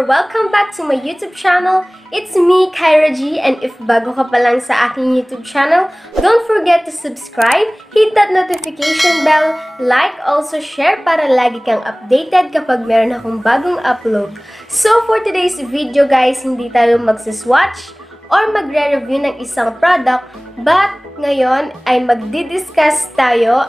Or welcome back to my YouTube channel. It's me, Kyra G, and if bago ka pa lang sa aking YouTube channel, don't forget to subscribe, hit that notification bell, like, also share para lagi kang updated kapag meron akong bagong upload. So for today's video guys, hindi tayo magsiswatch or magre-review ng isang product, but ngayon ay magdi-discuss tayo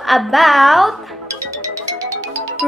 about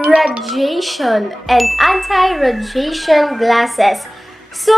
radiation and anti-radiation glasses. So,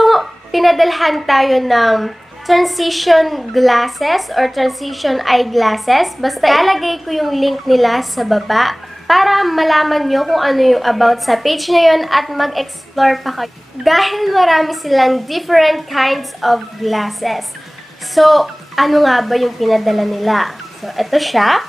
pinadalhan tayo ng transition glasses or transition eyeglasses. Basta ilalagay ko yung link nila sa baba para malaman nyo kung ano yung about sa page na yun at mag-explore pa kayo. Dahil marami silang different kinds of glasses. So, ano nga ba yung pinadala nila? So, ito siya.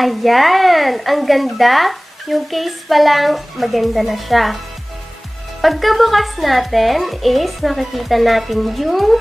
Ayan! Ang ganda! Yung case pa lang, maganda na siya. Pagkabukas natin is makikita natin yung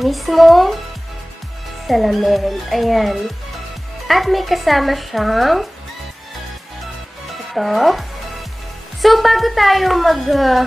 mismo salamin. Ayan. At may kasama siyang ito. So, bago tayo mag uh,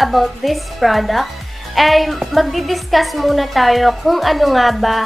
about this product, ay magdi-discuss muna tayo kung ano nga ba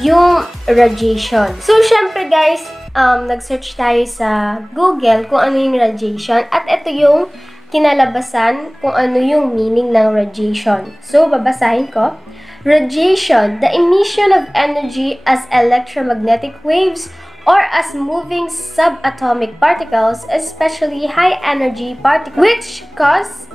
yung radiation. So, syempre guys, um, nag-search tayo sa Google kung ano yung radiation at ito yung kinalabasan kung ano yung meaning ng radiation. So, babasahin ko. Radiation, the emission of energy as electromagnetic waves or as moving subatomic particles, especially high-energy particles, which cause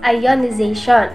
ionization.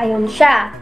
Ayun siya.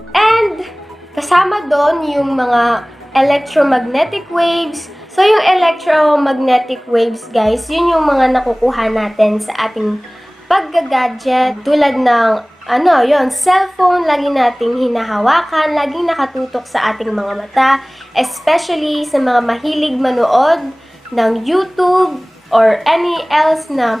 And, kasama doon yung mga electromagnetic waves. So, yung electromagnetic waves, guys, yun yung mga nakukuha natin sa ating paggagadget. Tulad ng, ano, yon cellphone, lagi nating hinahawakan, laging nakatutok sa ating mga mata. Especially sa mga mahilig manood ng YouTube or any else na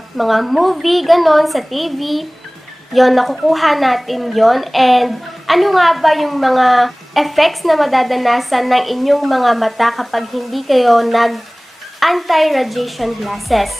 mga movie, ganon, sa TV. Yon, nakukuha natin yon And ano nga ba yung mga effects na madadanasan ng inyong mga mata kapag hindi kayo nag anti-radiation glasses?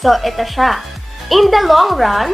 So, ito siya. In the long run,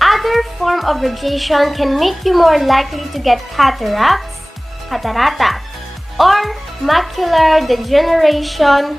other form of radiation can make you more likely to get cataracts, catarata, or macular degeneration,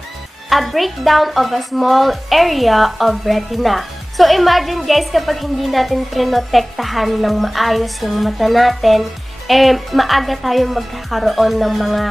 a breakdown of a small area of retina. So imagine guys, kapag hindi natin prinotektahan ng maayos yung mata natin, eh maaga tayong magkakaroon ng mga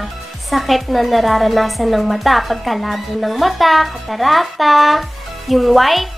sakit na nararanasan ng mata. Pagkalabo ng mata, katarata, yung white,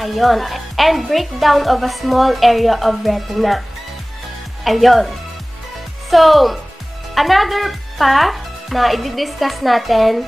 ayon, and breakdown of a small area of retina. Ayon. So, another pa na i-discuss natin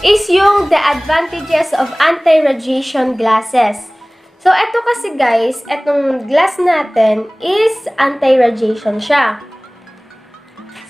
is yung the advantages of anti-radiation glasses. So, eto kasi guys, etong glass natin is anti-radiation siya.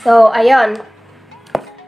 So, ayun.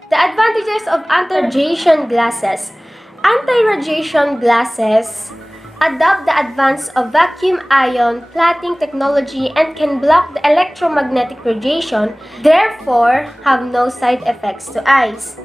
The advantages of anti-radiation glasses. Anti-radiation glasses adopt the advance of vacuum ion plating technology and can block the electromagnetic radiation, therefore have no side effects to eyes.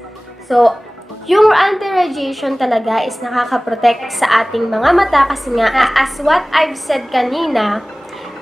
So, yung anti-radiation talaga is nakaka-protect sa ating mga mata kasi nga, as what I've said kanina,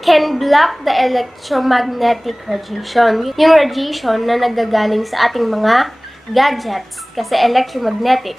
can block the electromagnetic radiation. Yung radiation na nagagaling sa ating mga gadgets kasi electromagnetic.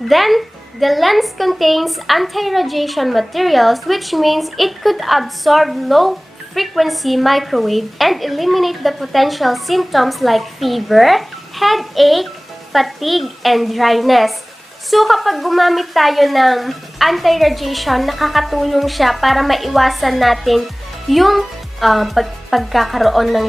Then, the lens contains anti-radiation materials which means it could absorb low frequency microwave and eliminate the potential symptoms like fever, headache, fatigue, and dryness. So, kapag gumamit tayo ng anti-radiation, nakakatulong siya para maiwasan natin yung uh, pag pagkakaroon ng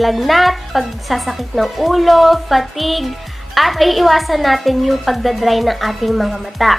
lagnat, pagsasakit ng ulo, fatigue, at maiiwasan natin yung pagdadry ng ating mga mata.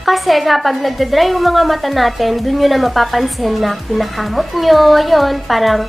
Kasi kapag nagdadry yung mga mata natin, dun yun na mapapansin na pinakamot nyo, ayun, parang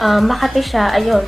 uh, makati siya, ayun.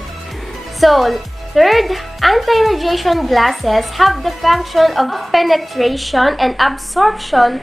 So, Third, anti-radiation glasses have the function of penetration and absorption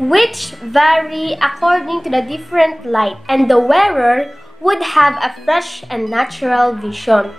which vary according to the different light and the wearer would have a fresh and natural vision.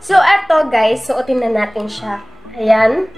So, eto guys, suotin na natin siya. Ayan.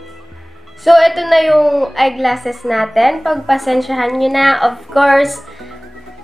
So, ito na yung eyeglasses natin. Pagpasensyahan nyo na, of course,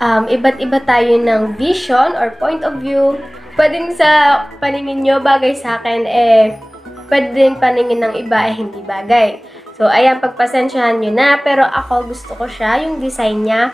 um, iba't iba tayo ng vision or point of view. Pwedeng sa paningin nyo, bagay sa akin, eh, pwede din paningin ng iba, eh, hindi bagay. So, ayan, pagpasensyahan nyo na. Pero ako, gusto ko siya, yung design niya.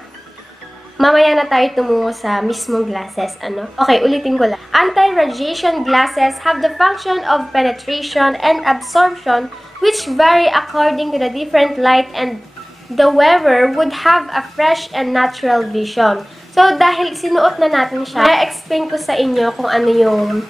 Mamaya na tayo tumungo sa mismong glasses. Ano? Okay, ulitin ko lang. Anti-radiation glasses have the function of penetration and absorption which vary according to the different light and the wearer would have a fresh and natural vision. So, dahil sinuot na natin siya, i-explain ko sa inyo kung ano yung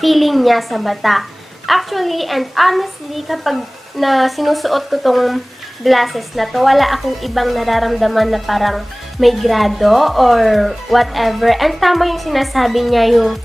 feeling niya sa bata. Actually, and honestly, kapag na sinusuot ko tong glasses na to, wala akong ibang nararamdaman na parang may grado or whatever. And tama yung sinasabi niya yung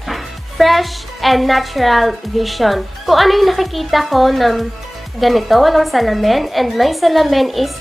fresh and natural vision. Kung ano yung nakikita ko ng ganito, walang salamin, and may salamin is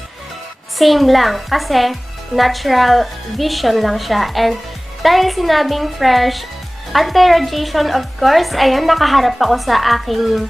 same lang. Kasi natural vision lang siya. And dahil sinabing fresh, anti-radiation of course, ayan, nakaharap ako sa aking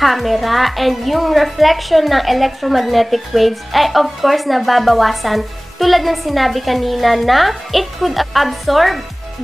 camera and yung reflection ng electromagnetic waves ay of course nababawasan tulad ng sinabi kanina na it could absorb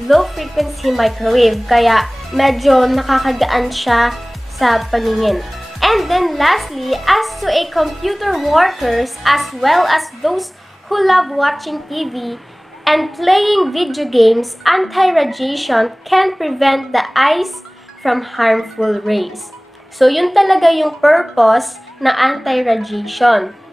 low frequency microwave kaya medyo nakakagaan siya sa paningin. And then lastly, as to a computer workers as well as those who love watching TV and playing video games, anti-radiation can prevent the eyes from harmful rays. So, yun talaga yung purpose na anti-radiation.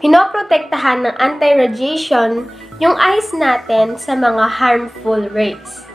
Pinoprotektahan ng anti-radiation yung eyes natin sa mga harmful rays.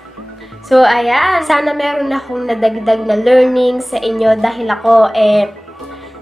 So, ayan. Sana meron akong nadagdag na learning sa inyo dahil ako, eh,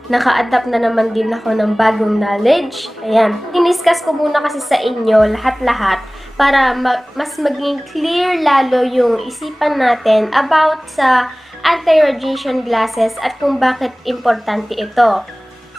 naka-adapt na naman din ako ng bagong knowledge. Ayan. Diniscuss ko muna kasi sa inyo lahat-lahat para ma- mas maging clear lalo yung isipan natin about sa anti-radiation glasses at kung bakit importante ito.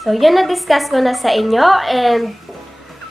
So, yun na-discuss ko na sa inyo and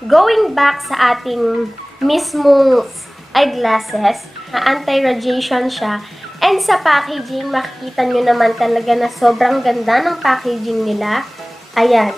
going back sa ating mismong eyeglasses, na anti-radiation siya, and sa packaging, makikita nyo naman talaga na sobrang ganda ng packaging nila. Ayan.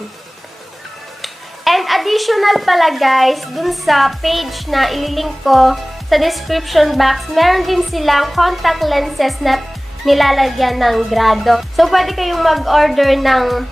And additional pala guys, dun sa page na ililink ko sa description box, meron din silang contact lenses na nilalagyan ng grado. So, pwede kayong mag-order ng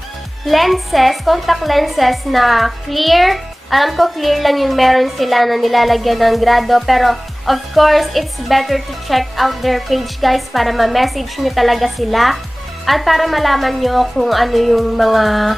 lenses, contact lenses na clear. Alam ko clear lang yung meron sila na nilalagyan ng grado. Pero, of course, it's better to check out their page, guys, para ma-message nyo talaga sila. At para malaman nyo kung ano yung mga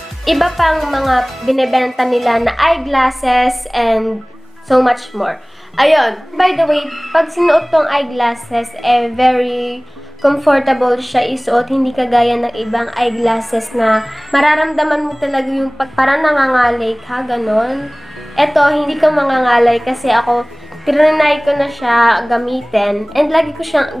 iba pang mga binebenta nila na eyeglasses and so much more. Ayun, by the way, pag sinuot tong eyeglasses, eh, very comfortable siya isuot, hindi kagaya ng ibang eyeglasses na mararamdaman mo talaga yung pag parang nangangalay ka, ganon. Eto, hindi ka mangangalay kasi ako, trinay ko na siya gamitin. And lagi ko siyang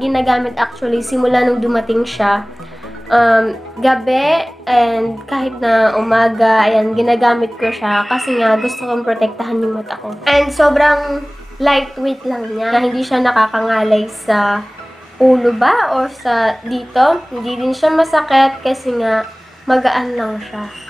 ginagamit actually simula nung dumating siya. Um, gabi and kahit na umaga, ayan, ginagamit ko siya kasi nga gusto kong protektahan yung mata ko. And sobrang lightweight lang niya, na hindi siya nakakangalay sa ulo ba or sa dito. Hindi din siya masakit kasi nga magaan lang siya.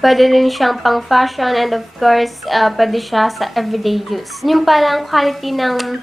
Pwede din siyang pang fashion and of course, uh, pwede siya sa everyday use. Yung parang quality ng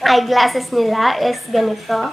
eyeglasses nila is ganito.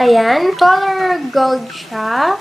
Ayan, color gold siya.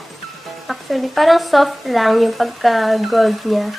Actually, parang soft lang yung pagka-gold niya.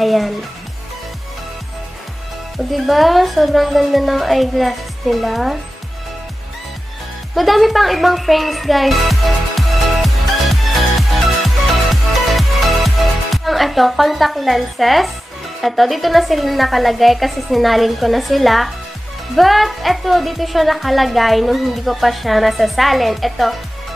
Ayan. O, diba? Sobrang ganda ng eyeglasses nila. Madami pang ibang frames, guys. Ito, contact lenses. Ito, dito na sila nakalagay kasi sinalin ko na sila. But, ito, dito siya nakalagay nung hindi ko pa siya nasasalin. Ito,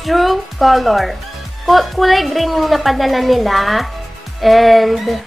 True Color. Kulay green yung napadala nila. And,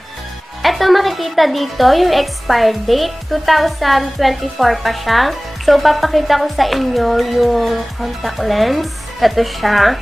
ito makikita dito, yung expired date. 2024 pa siya. So, papakita ko sa inyo yung contact lens. Ito siya.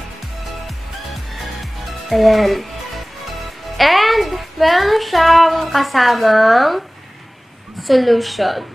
Ayan. And, meron siyang kasamang solution.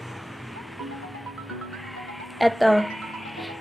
Ito.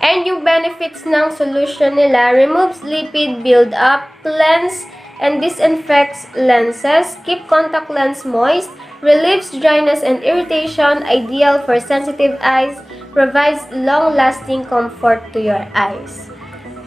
And yung benefits ng solution nila, removes lipid buildup, cleanse and disinfects lenses, keep contact lens moist, relieves dryness and irritation, ideal for sensitive eyes, provides long-lasting comfort to your eyes.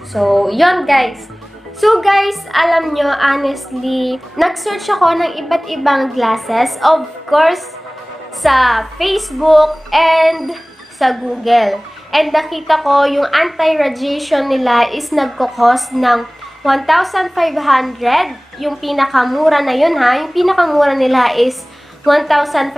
So, yon guys. So guys, alam nyo, honestly, nag-search ako ng iba't ibang glasses. Of course, sa Facebook and sa Google. And nakita ko yung anti-radiation nila is nagko-cost ng 1,500. Yung pinakamura na yun ha. Yung pinakamura nila is 1,500.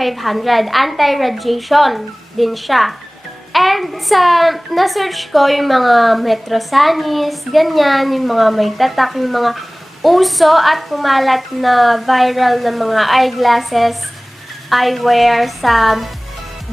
Anti-radiation din siya. And sa na-search ko yung mga metrosanis, ganyan, yung mga may tatak, yung mga uso at kumalat na viral na mga eyeglasses, eyewear sa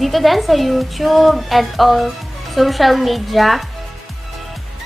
dito din sa YouTube and all social media.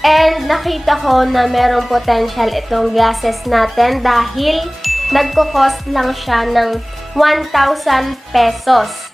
And nakita ko na merong potential itong glasses natin dahil nagko-cost lang siya ng 1,000 pesos.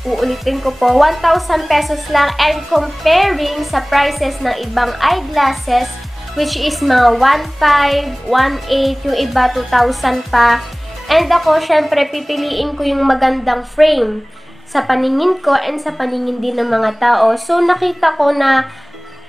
Uulitin ko po, 1,000 pesos lang and comparing sa prices ng ibang eyeglasses which is mga 1,500, 1,800, yung iba 2,000 pa. And ako, syempre, pipiliin ko yung magandang frame sa paningin ko and sa paningin din ng mga tao. So, nakita ko na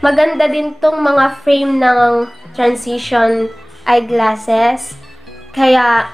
maganda din tong mga frame ng transition eyeglasses. Kaya,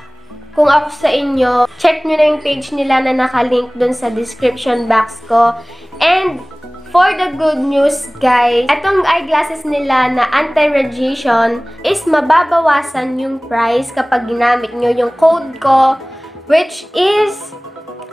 kung ako sa inyo, check nyo na yung page nila na nakalink dun sa description box ko. And, for the good news, guys, itong eyeglasses nila na anti-radiation is mababawasan yung price kapag ginamit nyo yung code ko, which is,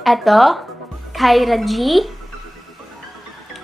eto, Kyra G.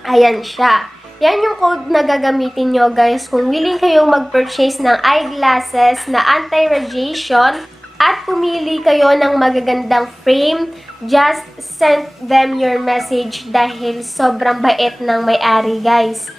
Ayan siya. Yan yung code na gagamitin nyo, guys, kung willing kayong mag-purchase ng eyeglasses na anti-radiation at pumili kayo ng magagandang frame, just send them your message dahil sobrang bait ng may-ari, guys.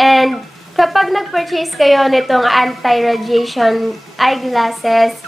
And kapag nag-purchase kayo nitong anti-radiation eyeglasses,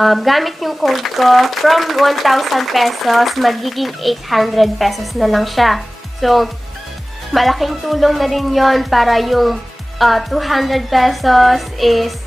um, gamit yung code ko, from 1,000 pesos, magiging 800 pesos na lang siya. So, malaking tulong na rin yon para yung uh, 200 pesos is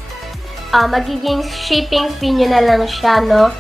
uh, magiging shipping fee nyo na lang siya, no?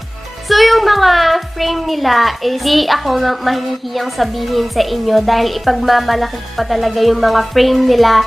So, yung mga frame nila is di ako ma- mahihiyang sabihin sa inyo dahil ipagmamalaki ko pa talaga yung mga frame nila.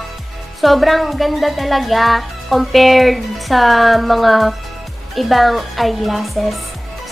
Sobrang ganda talaga compared sa mga ibang eyeglasses.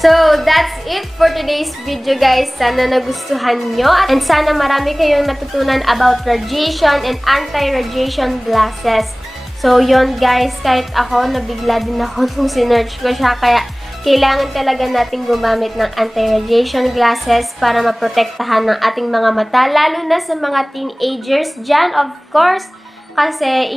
So, that's it for today's video guys. Sana nagustuhan nyo and sana marami kayong natutunan about radiation and anti-radiation glasses. So, yon guys, kahit ako, nabigla din ako nung sinerch ko siya. Kaya, kailangan talaga nating gumamit ng anti-radiation glasses para maprotektahan ng ating mga mata, lalo na sa mga teenagers dyan, of course. Kasi,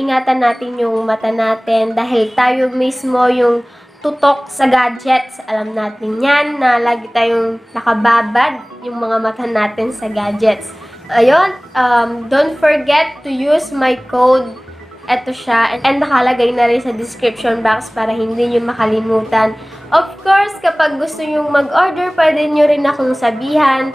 ingatan natin yung mata natin dahil tayo mismo yung tutok sa gadgets. Alam natin yan na lagi tayong nakababad yung mga mata natin sa gadgets. Ayun, um, don't forget to use my code ito siya. And nakalagay na rin sa description box para hindi nyo makalimutan. Of course, kapag gusto nyo mag-order, pwede nyo rin akong sabihan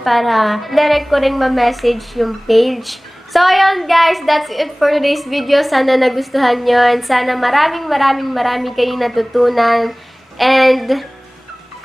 para direct ko rin ma-message yung page. So, ayun guys, that's it for today's video. Sana nagustuhan nyo and sana maraming maraming maraming kayong natutunan. And,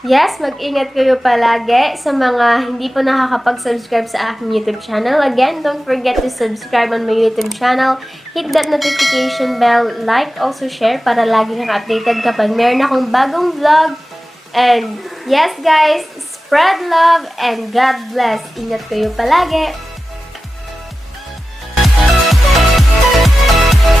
Yes, mag-ingat kayo palagi sa mga hindi pa nakakapag-subscribe sa aking YouTube channel. Again, don't forget to subscribe on my YouTube channel. Hit that notification bell, like, also share para lagi kang updated kapag meron akong bagong vlog. And yes guys, spread love and God bless. Ingat kayo palagi.